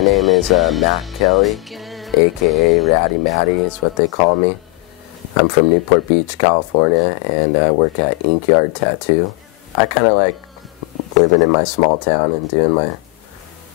name is uh, Matt Kelly, aka Ratty Matty is what they call me. I'm from Newport Beach, California, and I work at Inkyard Tattoo. I kind of like living in my small town and doing my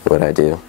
what I do.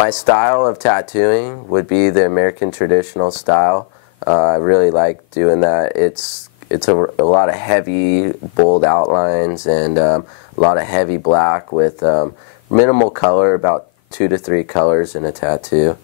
My style of tattooing would be the American traditional style. Uh, I really like doing that. It's it's a, a lot of heavy, bold outlines and um, a lot of heavy black with um, minimal color, about two to three colors in a tattoo.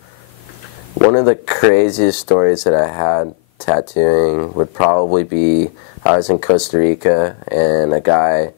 One of the craziest stories that I had tattooing would probably be I was in Costa Rica and a guy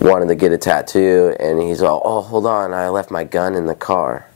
wanted to get a tattoo and he's all, oh, hold on, I left my gun in the car.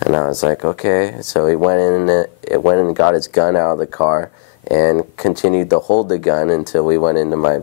And I was like, okay. So he went in, it went and got his gun out of the car and continued to hold the gun until we went into my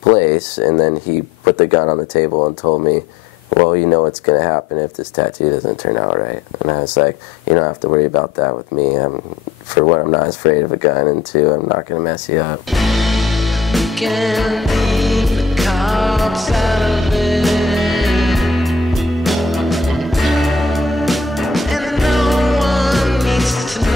place. And then he put the gun on the table and told me, well, you know what's going to happen if this tattoo doesn't turn out right. And I was like, you don't have to worry about that with me. I'm, for one, I'm not afraid of a gun, and two, I'm not going to mess you up.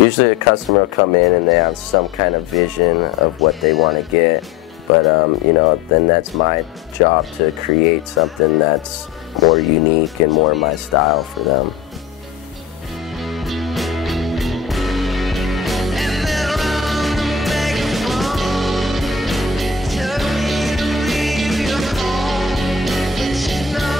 Usually a customer will come in and they have some kind of vision of what they want to get, but um, you know, then that's my job to create something that's more unique and more my style for them.